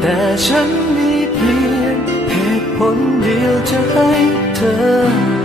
แต่ฉันมีเพียงเหตุผลเดียวจะให้เธอ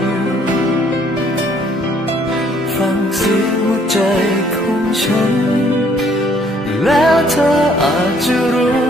อยู่ฟังเสียงหัวใจของฉัน แล้วเธออาจจะรู้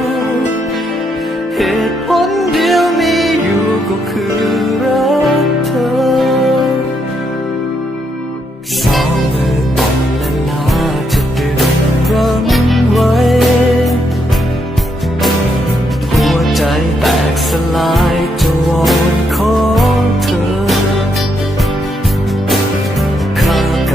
เหตุผลเดียวมีอยู่ก็คือรัก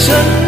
แ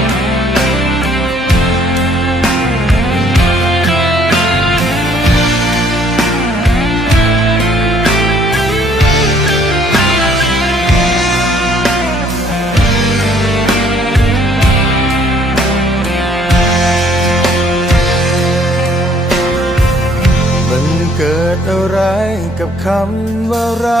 คำว่ารั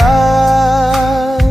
ก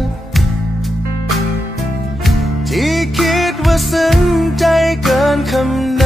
ที่คิดว่าซึ้งใจเกินคำไหน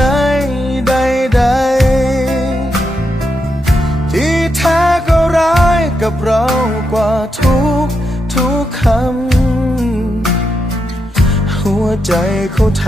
ใดๆ ที่แท้ก็ร้ายกับเรากว่าทุกทุกคำ หัวใจเขาท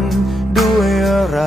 ำด้วยอะไร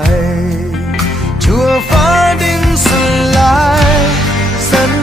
ชั่วฟ้าดินสลายสัญ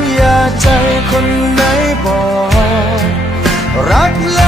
ใจคนไหนบอก รักแล้ว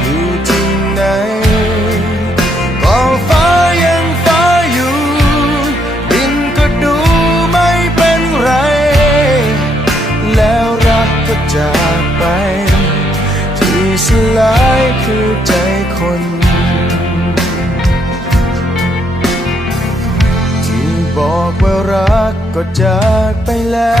ก็จากไปแล้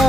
ว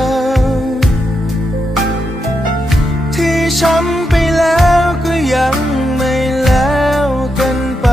ที่ช้ำไปแล้วก็ยังไม่แล้วกันไป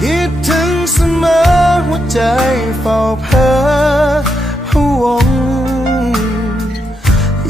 คิดถึงเสมอหัวใจเฝ้าเพ้อพวง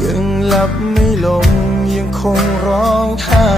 ยังหลับไม่ลงยังคงร้องไห้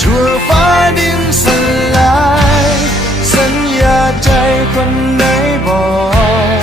ชั่วฟ้าดินสลาย สัญญาใจคนไหนบอก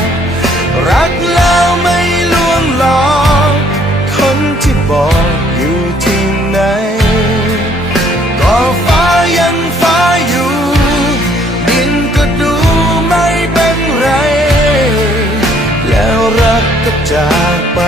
รักแล้วไม่ล่วงหลอกคนที่บอกอยู่ที่ไหน ก็ฟ้ายังฟ้าอยู่ ดินก็ดูไม่เป็นไร แล้วรักก็จากไป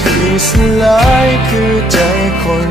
ที่สลายคือใจคน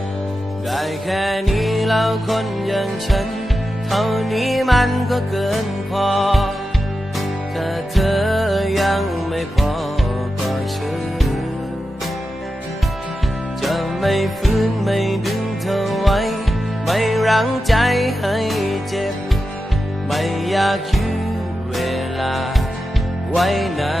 ไว้นา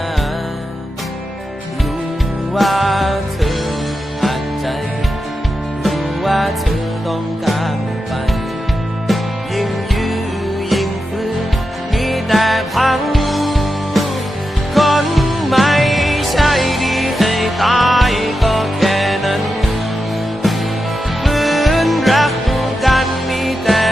นรู้ว่า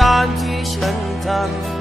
ตานที่ฉันท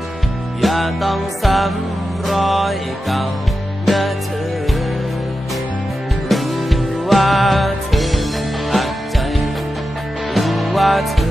ำ อย่าต้องซ้ำรอยเก่าเนะเธอ รู้ว่าเธออัดใจ รู้ว่าเธอ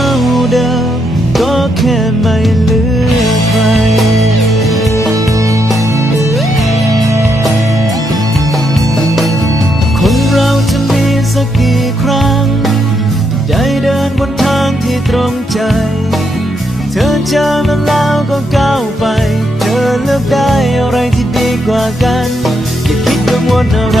อะไร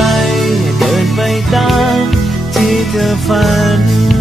เดินไปตามที่เธอฝัน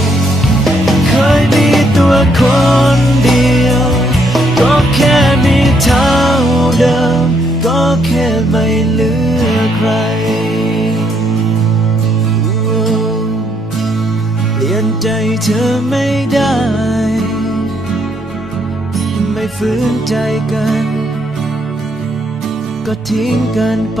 ทิ้งกันไป